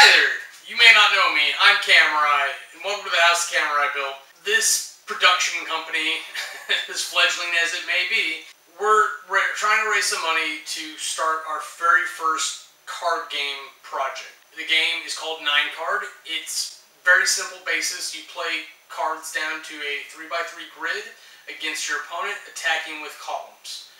Hi there. You may not know me. I'm Kamurai, and welcome to the House of Kamurai built. This production company, as fledgling as it may be, we're, we're trying to raise some money to start our very first card game project. The game is called Nine Card. It's very simple basis. You play cards down to a 3x3 grid against your opponent, attacking with columns.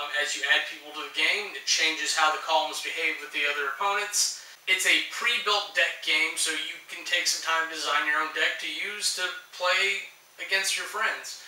Um, as you add people to the game, it changes how the columns behave with the other opponents it's a pre-built deck game, so you can take some time to design your own deck to use to play against your friends,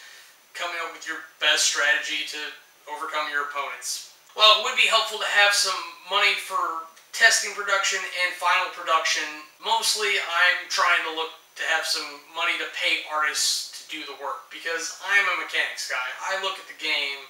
coming up with your best strategy to overcome your opponents. Well, it would be helpful to have some money for testing production and final production. Mostly, I'm trying to look to have some money to pay artists to do the work because I'm a mechanics guy. I look at the game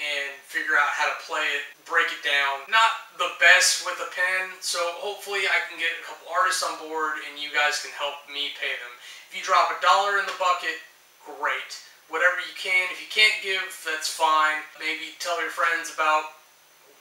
and figure out how to play it, break it down. Not the best with a pen, so hopefully I can get a couple artists on board and you guys can help me pay them. If you drop a dollar in the bucket, great. Whatever you can. If you can't give, that's fine. Maybe tell your friends about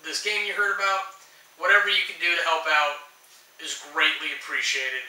this game you heard about. Whatever you can do to help out is greatly appreciated.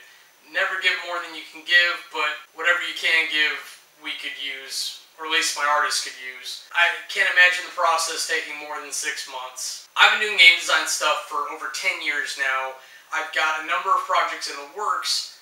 Never give more than you can give, but whatever you can give, we could use or at least my artists could use. I can't imagine the process taking more than six months. I've been doing game design stuff for over 10 years now. I've got a number of projects in the works.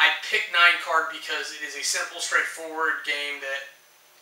I picked Nine Card because it is a simple, straightforward game that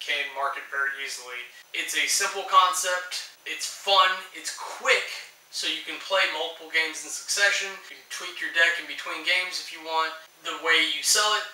can market very easily. It's a simple concept, it's fun, it's quick, so you can play multiple games in succession. You can tweak your deck in between games if you want. The way you sell it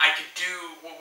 I could do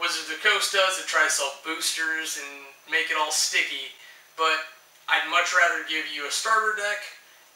Wizards of the Coast does and try to sell boosters and make it all sticky, but I'd much rather give you a starter deck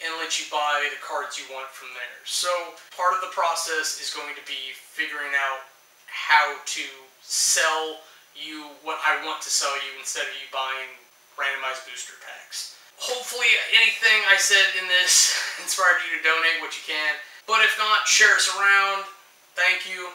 and let you buy the cards you want from there. So part of the process is going to be figuring out how to sell you what I want to sell you instead of you buying randomized booster packs. Hopefully anything I said in this inspired you to donate what you can, but if not, share us around. Thank you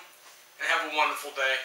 and have a wonderful day.